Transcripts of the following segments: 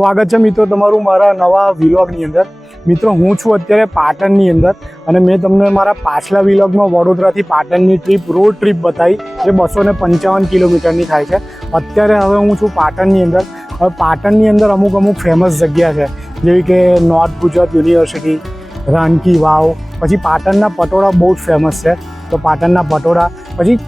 સ્વાગત છે મિત્રો તમારું મારા નવા વિલોગની અંદર. મિત્રો, હું છું અત્યારે પાટણની અંદર અને મેં તમને મારા પાછલા વિલોગમાં વડોદરાથી પાટણની ટ્રીપ રોડ ટ્રીપ બતાવી, જે બસો ને પંચાવન કિલોમીટરની થાય છે. અત્યારે હવે હું છું પાટણની અંદર. હવે પાટણની અંદર અમુક અમુક ફેમસ જગ્યા છે. જેવી કે નોર્થ ગુજરાત યુનિવર્સિટી રાનકી વાવ પછી પાટણના પટોળા બહુ જ ફેમસ છે. તો પાટણના પટોળા. પછી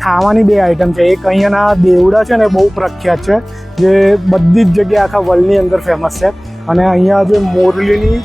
ખાવાની બે આઈટમ છે. એક અહીંયાના દેવડા છે ને, બહુ પ્રખ્યાત છે. જે બધી જ જગ્યાએ આખા વર્લ્ડની અંદર ફેમસ છે. અને અહીંયા જે મોરલીની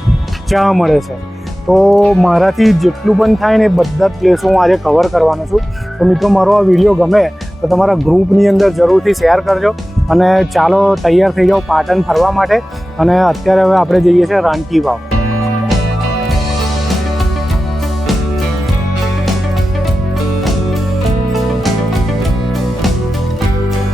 ચા મળે છે. તો મારાથી જેટલું પણ થાય ને બધા જ પ્લેસો હું આજે કવર કરવાનો છું. તો મિત્રો, મારો આ વીડિયો ગમે તો તમારા ગ્રુપની અંદર જરૂરથી શેર કરજો. અને ચાલો, તૈયાર થઈ જાઓ પાટણ ફરવા માટે. અને અત્યારે હવે આપણે જઈએ છીએ રાણકી વાવ.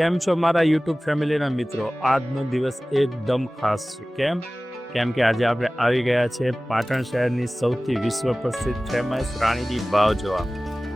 કેમ છો મારા યુટ્યુબ ફેમિલીના મિત્રો? આજનો દિવસ એકદમ ખાસ છે. કેમ? કેમ કે આજે આપણે આવી ગયા છે પાટણ શહેરની સૌથી વિશ્વ પ્રસિદ્ધ ફેમસ રાણીની વાવ જોવા.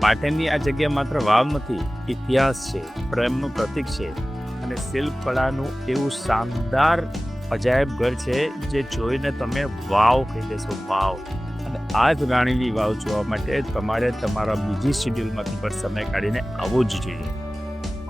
પાટણની આ જગ્યા માત્ર વાવ નથી ઇતિહાસ છે, પ્રેમનું પ્રતીક છે અને શિલ્પકળાનું એવું શાનદાર અજાયબ ઘર છે જે જોઈને તમે વાવ કહી દેશો, વાવ. અને આ જ રાણીની વાવ જોવા માટે તમારે તમારા બીજી શેડ્યુલમાંથી પણ સમય કાઢીને આવવું જ જોઈએ.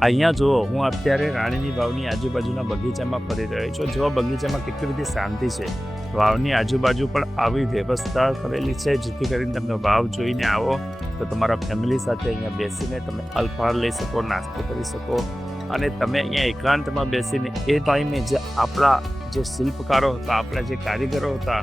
અહીંયા જુઓ, હું અત્યારે રાણીની વાવની આજુબાજુના બગીચામાં ફરી રહ્યો છું. જો બગીચામાં કેટલી બધી શાંતિ છે. વાવની આજુબાજુ પણ આવી વ્યવસ્થા કરેલી છે, જેથી કરીને તમે વાવ જોઈને આવો તો તમારા ફેમિલી સાથે અહીંયા બેસીને તમે અલ્ફાર લઈ શકો, નાસ્તો કરી શકો અને તમે અહીંયા એકાંતમાં બેસીને એ ટાઈમે જે આપણા જે શિલ્પકારો હતા, આપણા જે કારીગરો હતા,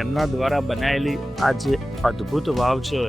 એમના દ્વારા બનાવેલી આ જે અદ્ભુત વાવ છે,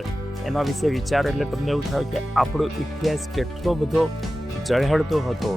એના વિશે વિચાર એટલે તમને એવું થાય કે આપણો ઇતિહાસ કેટલો બધો ઝળહળતો હતો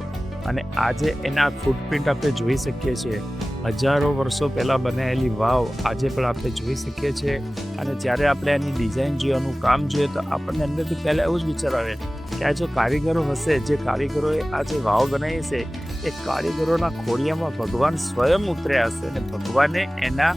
અને આજે એના ફૂટપ્રિન્ટ આપણે જોઈ શકીએ છીએ. હજારો વર્ષો પહેલાં બનાવેલી વાવ આજે પણ આપણે જોઈ શકીએ છીએ અને જ્યારે આપણે એની ડિઝાઇન જોઈએ એનું કામ જોઈએ તો આપણને અંદરથી પહેલાં એવું જ વિચાર આવે કે આ જો કારીગરો હશે, જે કારીગરોએ આ જે વાવ બનાવી છે, એ કારીગરોના ખોડિયામાં ભગવાન સ્વયં ઉતર્યા હશે અને ભગવાને એના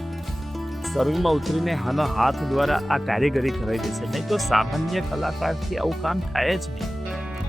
શરીરમાં ઉતરીને આનો હાથ દ્વારા આ કારીગરી કરાવી દેશે. નહીં તો સામાન્ય કલાકારથી આવું કામ થાય જ નહીં.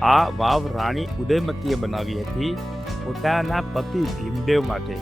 આ વાવ રાણી ઉદયમતીએ બનાવી હતી પોતાના પતિ ભીમદેવ માટે.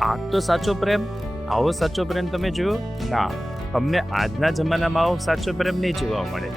આ તો સાચો પ્રેમ? આવો સાચો પ્રેમ તમે જોયો? ના, તમને આજના જમાનામાં આવો સાચો પ્રેમ નહીં જોવા મળે.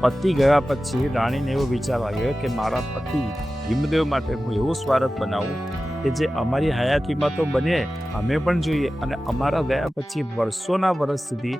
પતિ ગયા પછી રાણીને એવો વિચાર આવ્યો કે મારા પતિ ભીમદેવ માટે હું એવું સ્વારથ બનાવું કે જે અમારી હયાતીમાં તો બને, અમે પણ જોઈએ અને અમારા ગયા પછી વર્ષોના વર્ષ સુધી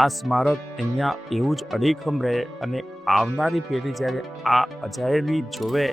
આ સ્મારક અહીંયા એવું જ અડીખમ રહે અને આવનારી પેઢી જ્યારે આ અજાયબી જોવે,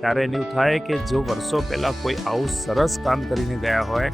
ત્યારે એવું થાય કે જો વર્ષો પહેલાં કોઈ આવું સરસ કામ કરીને ગયા હોય,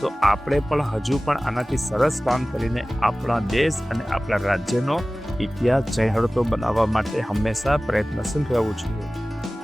તો આપણે પણ હજુ પણ આનાથી સરસ કામ કરીને આપણા દેશ અને આપણા રાજ્યનો ઇતિહાસ ઝળહળતો બનાવવા માટે હંમેશા પ્રયત્નશીલ રહેવું જોઈએ.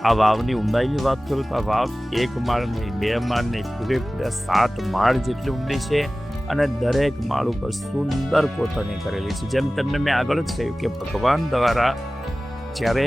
આ વાવની ઊંડાઈની વાત કરું તો આ વાવ એક માળ નહીં, બે માળ નહીં, પૂરેપૂરા સાત માળ જેટલી ઊંડી છે. અને દરેક માળ ઉપર સુંદર કોતરણી કરેલી છે. જેમ તમને મેં આગળ જ કહ્યું કે ભગવાન દ્વારા જ્યારે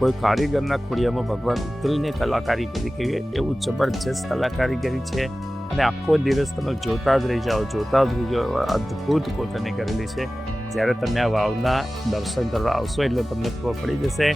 કોઈ કારીગરના ખોડિયામાં ભગવાન ઉતરીને કલાકારી કરી, કે એવું જબરજસ્ત કલાકારીગરી છે અને આખો દિવસ તમે જોતા જ રહી જાઓ, જોતા જ રહી જાઓ અદ્ભુત કોતરણી કરેલી છે. જ્યારે તમે આ વાવના દર્શન કરવા આવશો એટલે તમને ખબર પડી જશે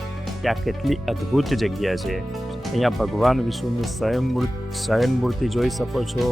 કે આ કેટલી અદ્ભુત જગ્યા છે. અહીંયા ભગવાન વિષ્ણુની સ્વયં શયન મૂર્તિ જોઈ શકો છો.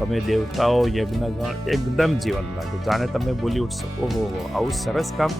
તમે દેવતાઓ, યજ્ઞગણ એકદમ જીવન લાગે. જાણે તમે બોલી ઉઠશો, ઓહો આવું સરસ કામ?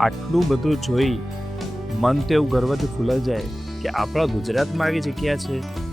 આટલું બધું જોઈ મન તો એવું ગર્વથી ફૂલાઈ જાય કે આપણા ગુજરાતમાં આવી જગ્યા છે.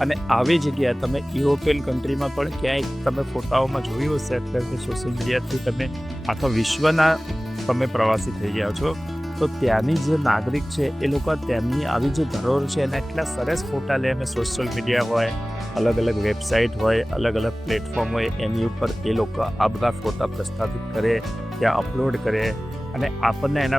અને આવી જગ્યા તમે યુરોપિયન કન્ટ્રીમાં પણ ક્યાંય તમે ફોટાઓમાં જોયું હશે, અત્યારે કે સોશિયલ મીડિયાથી તમે આખા વિશ્વના તમે પ્રવાસી થઈ ગયા છો. તો ત્યાંની જે નાગરિક છે, એ લોકો તેમની આવી જે ધરોહર છે, એના એટલા સરસ ફોટા લે, અને સોશિયલ મીડિયા હોય અલગ અલગ વેબસાઇટ હોય, અલગ અલગ પ્લેટફોર્મ હોય, એની ઉપર એ લોકો આ બધા ફોટા પ્રસ્થાપિત કરે, ત્યાં અપલોડ કરે અને આપણને એના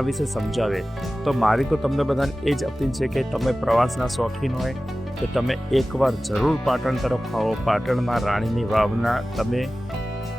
વિશે સમજાવે. તો મારી તો તમને બધાને એ જ અપીલ છે કે તમે પ્રવાસના શોખીન હોય, તો તમે એકવાર જરૂર પાટણ તરફ આવો. પાટણમાં રાણીની વાવના તમે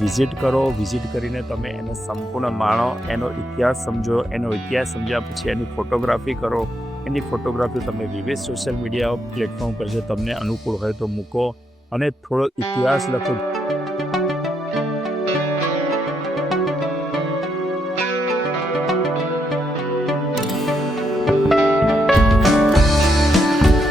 વિઝિટ કરો. વિઝિટ કરીને તમે એને સંપૂર્ણ માણો, એનો ઇતિહાસ સમજો, એનો ઇતિહાસ સમજ્યા પછી એની ફોટોગ્રાફી કરો. એની ફોટોગ્રાફી તમે વિવિધ સોશિયલ મીડિયા પ્લેટફોર્મ પર જે તમને અનુકૂળ હોય તો મૂકો અને થોડો ઇતિહાસ લખો.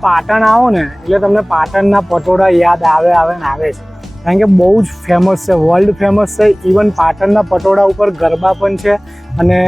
પાટણ આવો ને, એટલે તમને પાટણના પટોળા યાદ આવે આવે ને આવે છે. કારણ કે બહુ જ ફેમસ છે વર્લ્ડ ફેમસ છે. ઇવન પાટણના પટોળા ઉપર ગરબા પણ છે. અને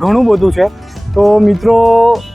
ઘણું બધું છે. તો મિત્રો,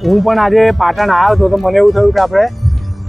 હું પણ આજે પાટણ આવ્યો હતો, તો મને એવું થયું કે આપણે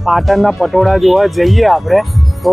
પાટણના પટોળા જોવા જઈએ આપણે. તો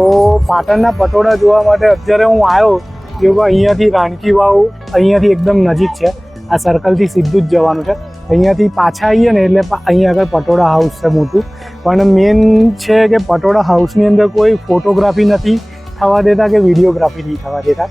પાટણના પટોળા જોવા માટે અત્યારે હું આવ્યો કે અહીંયાથી રાણકી વાવ અહીંયાથી એકદમ નજીક છે. આ સર્કલથી સીધું જ જવાનું છે. અહીંયાથી પાછા આવીએ ને એટલે અહીંયા આગળ પટોળા હાઉસ છે મોટું. પણ મેન છે કે પટોળા હાઉસની અંદર કોઈ ફોટોગ્રાફી નથી થવા દેતા કે વિડીયોગ્રાફી નહીં થવા દેતા.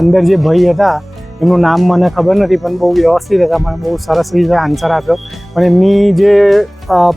અંદર જે ભાઈ હતા એમનું નામ મને ખબર નથી, પણ બહુ વ્યવસ્થિત હતા. મને બહુ સરસ રીતે આન્સર આપ્યો. પણ એમની જે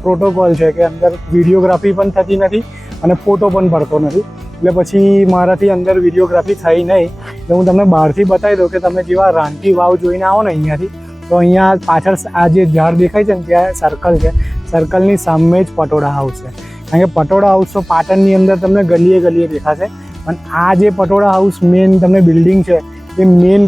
પ્રોટોકોલ છે કે અંદર વિડીયોગ્રાફી પણ થતી નથી અને ફોટો પણ પડતો નથી. એટલે પછી મારાથી અંદર વિડીયોગ્રાફી થઈ નહીં. એટલે હું તમને બહારથી બતાવી દઉં કે તમે જેવા રાંટી વાવ જોઈને આવો ને અહીંયાથી, તો અહીંયા પાછળ આ જે ઝાડ દેખાય છે ને, ત્યાં સર્કલ છે. સર્કલની સામે જ પટોળા હાઉસ છે. કારણ કે પટોળા હાઉસ તો પાટણની અંદર તમને ગલીએ ગલીએ દેખાશે. પણ આ જે પટોળા હાઉસ મેન તમને બિલ્ડિંગ છે એ મેન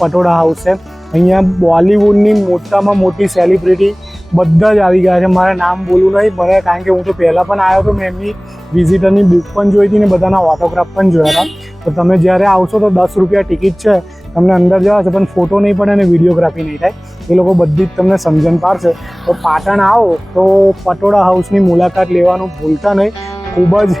પટોળા હાઉસ છે. અહીંયા બોલિવૂડની મોટામાં મોટી સેલિબ્રિટી બધા જ આવી ગયા છે. મારે નામ બોલવું નહીં, મને કારણ કે હું તો પહેલાં પણ આવ્યો હતો, મેં એમની વિઝિટરની બુક પણ જોઈ હતી ને બધાના ઓટોગ્રાફ પણ જોયા હતા. તો તમે જ્યારે આવશો તો દસ રૂપિયા ટિકિટ છે. તમને અંદર જવા છે, પણ ફોટો નહીં પડે અને વિડીયોગ્રાફી નહીં થાય. એ લોકો બધી જ તમને સમજણ પાડશે. તો પાટણ આવો તો પટોળા હાઉસની મુલાકાત લેવાનું ભૂલતા નહીં. ખૂબ જ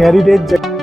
હેરિટેજ જગ્યા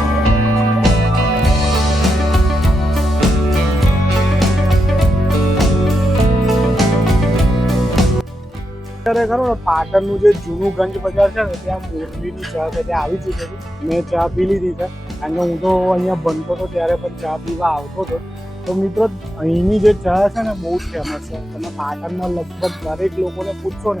અત્યારે ખરો ને, પાટણનું જે જૂનું ગંજ બજાર છે ને, ત્યાં મોરલીની ચા છે, ત્યાં આવી ચૂકી હતી મેં ચા પી લીધી છે. કે હું તો અહીંયા બનતો હતો ત્યારે પણ ચા પીવા આવતો હતો. તો મિત્રો, અહીંની જે ચા છે ને, બહુ જ ફેમસ છે. તમે પાટણમાં લગભગ દરેક લોકોને પૂછશો ને,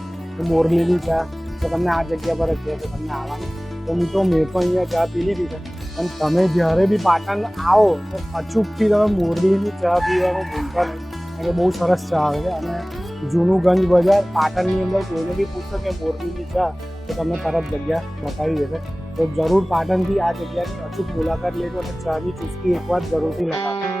કે મોરલીની ચા, તો તમને આ જગ્યા પર જ છે, તમને આવવાનું. તો મિત્રો, મેં પણ અહીંયા ચા પી લીધી છે. અને તમે જ્યારે બી પાટણ આવો, તો અચૂકથી તમે મોરલીની ચા પીવાનું ભૂલતા નહીં. કે બહુ સરસ ચા આવે છે અને જૂનું ગંજ બજાર પાટણની અંદર કોઈને બી પૂછો કે મોરબીની ચા તો તમને તરત જગ્યા બતાવી દેશે તો જરૂર પાટણથી આ જગ્યાની અચૂક મુલાકાત લેજો અને ચાની ચુસ્કી એકવાર જરૂરથી લગાવો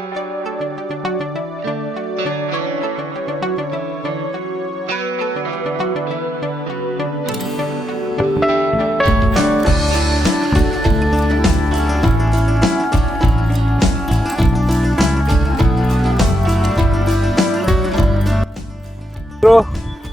તો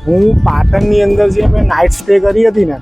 હું પાટણની અંદર જે મેં નાઇટ સ્ટે કરી હતી ને,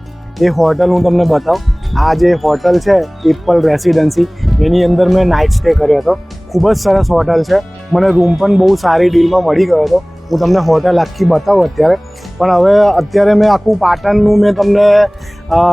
એ હોટલ હું તમને બતાવું. આ જે હોટલ છે પીપલ રેસિડન્સી એની અંદર મેં નાઇટ સ્ટે કર્યો હતો. ખૂબ જ સરસ હોટલ છે. મને રૂમ પણ બહુ સારી ડીલમાં મળી ગયો હતો. હું તમને હોટલ આખી બતાવું અત્યારે. પણ હવે અત્યારે મેં આખું પાટણનું મેં તમને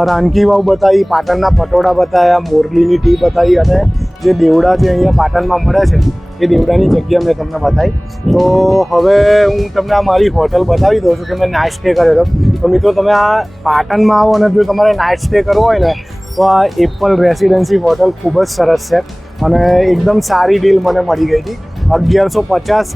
રાનકી બતાવી, પાટણના પટોળા બતાવ્યા, મોરલીની ટી બતાવી અને જે દેવડા જે અહીંયા પાટણમાં મળે છે એ દેવડાની જગ્યા મેં તમને બતાવી. તો હવે હું તમને આ મારી હોટલ બતાવી દઉં છું કે મેં નાઇટ સ્ટે કર્યો હતો. તો મિત્રો, તમે આ પાટણમાં આવો અને જો તમારે નાઇટ સ્ટે કરવો હોય ને, તો આ એપલ રેસિડેન્સી હોટલ ખૂબ જ સરસ છે અને એકદમ સારી ડીલ મને મળી ગઈ હતી. અગિયારસો પચાસ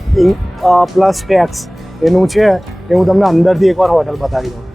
પ્લસ ટેક્સ એનું છે એ હું તમને અંદરથી એકવાર હોટલ બતાવી દઉં.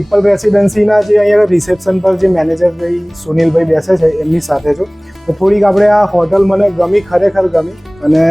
એપલ રેસિડેન્સીના જે અહીંયા રિસેપ્શન પર જે મેનેજર ભાઈ સુનિલભાઈ બેસે છે, એમની સાથે છું. તો થોડીક આપણે આ હોટલ મને ગમી, ખરેખર ગમી. અને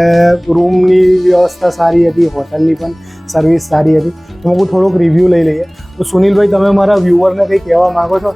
રૂમની વ્યવસ્થા સારી હતી હોટલની પણ સર્વિસ સારી હતી. તો હું થોડોક રિવ્યૂ લઈ લઈએ. તો સુનિલભાઈ, તમે મારા વ્યુઅરને કંઈ કહેવા માંગો છો?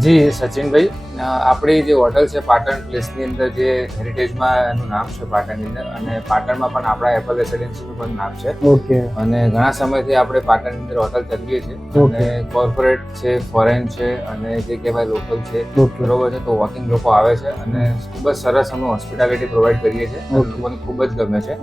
જી, સચિનભાઈ. આપણી જે હોટલ છે પાટણ પ્લેસની અંદર જે હેરિટેજમાં એનું નામ છે પાટણની અંદર અને પાટણમાં પણ આપણા એપલ રેસિડેન્સીનું પણ નામ છે. ઓકે. અને ઘણા સમયથી આપણે પાટણની અંદર હોટલ ચલાવીએ છીએ. અને કોર્પોરેટ છે ફોરેન છે અને જે કહેવાય લોકલ છે બરોબર છે તો વોકિંગ લોકો આવે છે અને ખૂબ જ સરસ અમે હોસ્પિટાલિટી પ્રોવાઈડ કરીએ છીએ. લોકોને ખૂબ જ ગમે છે.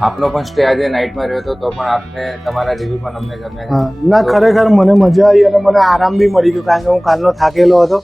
આપનો પણ સ્ટે આજે નાઇટમાં રહ્યો હતો તો પણ આપને તમારા રિવ્યુ પણ અમને ગમ્યા ના ખરેખર મને મજા આવી અને મને આરામ બી મળી ગયો કારણ કે હું કાલનો થાકેલો હતો.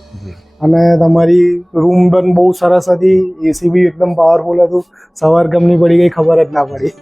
અને તમારી રૂમ પણ બહુ સરસ હતી. એસી બી એકદમ પાવરફુલ હતું. સવાર ગમની પડી ગઈ ખબર જ ના પડી.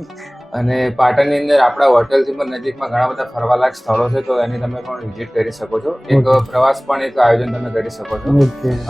અને પાટણની અંદર આપણા હોટલથી પણ નજીકમાં ઘણા બધા ફરવાલાયક સ્થળો છે તો એની તમે પણ વિઝિટ કરી શકો છો. એક પ્રવાસ પણ એક આયોજન તમે કરી શકો છો.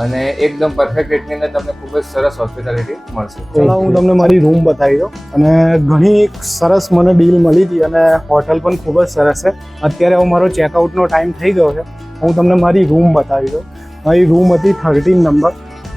અને એકદમ પરફેક્ટ રેટની અંદર તમને ખૂબ જ સરસ હોસ્પિટાલિટી મળશે. ચાલો હું તમને મારી રૂમ બતાવી દઉં. અને ઘણી સરસ મને ડીલ મળી હતી અને હોટલ પણ ખૂબ જ સરસ છે. અત્યારે હું મારો ચેકઆઉટનો ટાઈમ થઈ ગયો છે. હું તમને મારી રૂમ બતાવી દઉં. મારી રૂમ હતી થર્ટીન નંબર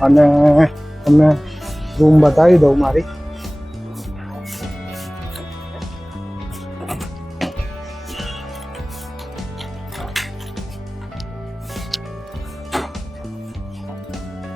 અને તમને રૂમ બતાવી દઉં મારી.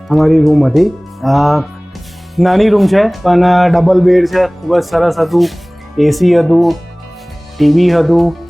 અમારી રૂમ હતી. નાની રૂમ છે, પણ ડબલ બેડ છે. ખૂબ જ સરસ હતું. એસી હતું ટીવી હતું.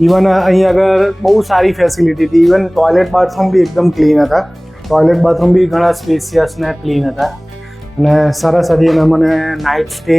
ઇવન અહીં આગળ બહુ સારી ફેસિલિટી હતી. ઇવન ટોયલેટ બાથરૂમ બી એકદમ ક્લીન હતા. ટોયલેટ બાથરૂમ બી ઘણા સ્પેશિયસ ને ક્લીન હતા. અને સરસ હતી અને મને નાઇટ સ્ટે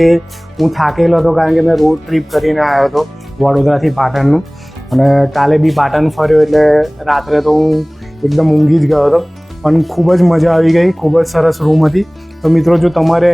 હું થાકેલો હતો કારણ કે મેં રોડ ટ્રીપ કરીને આવ્યો હતો વડોદરાથી પાટણનું. અને કાલે બી પાટણ ફર્યો એટલે રાત્રે તો હું એકદમ ઊંઘી જ ગયો હતો. પણ ખૂબ જ મજા આવી ગઈ. ખૂબ જ સરસ રૂમ હતી. તો મિત્રો, જો તમારે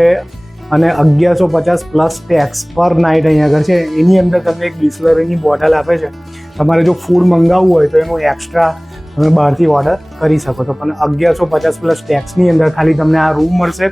અને અગિયારસો પચાસ પ્લસ ટેક્સ પર નાઇટ અહીં આગળ છે, એની અંદર તમને એક બિસ્લરીની બોટલ આપે છે. તમારે જો ફૂડ મંગાવવું હોય તો એનું એક્સ્ટ્રા તમે બહારથી ઓર્ડર કરી શકો. છો પણ અગિયારસો પચાસ પ્લસ ટેક્સની અંદર ખાલી તમને આ રૂમ મળશે,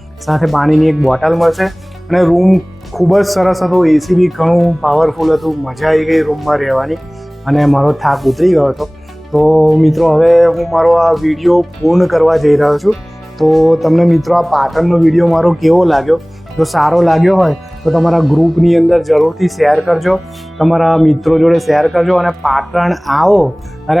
સાથે પાણીની એક બોટલ મળશે અને રૂમ ખૂબ જ સરસ હતો એસી બી ઘણું પાવરફુલ હતું, મજા આવી ગઈ રૂમમાં રહેવાની અને મારો થાક ઉતરી ગયો હતો. તો મિત્રો, હવે હું મારો આ વીડિયો પૂર્ણ કરવા જઈ રહ્યો છું. તો તમને મિત્રો આ પાટણનો વીડિયો મારો કેવો લાગ્યો? જો સારો લાગ્યો હોય, તો તમારા ગ્રુપની અંદર જરૂરથી શેર કરજો. તમારા મિત્રો જોડે શેર કરજો અને પાટણ આવો. અને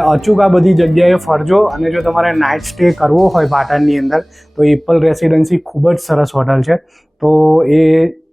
અચૂક આ બધી જગ્યાએ ફરજો અને જો તમારે નાઇટ સ્ટે કરવો હોય પાટણની અંદર, તો એપલ રેસિડન્સી ખૂબ જ સરસ હોટલ છે. તો એ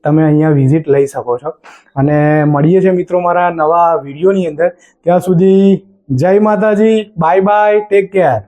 તમે અહીંયા વિઝિટ લઈ શકો છો. અને મળીએ છીએ મિત્રો મારા નવા વિડીયોની અંદર. ત્યાં સુધી જય માતાજી, બાય બાય ટેક કેર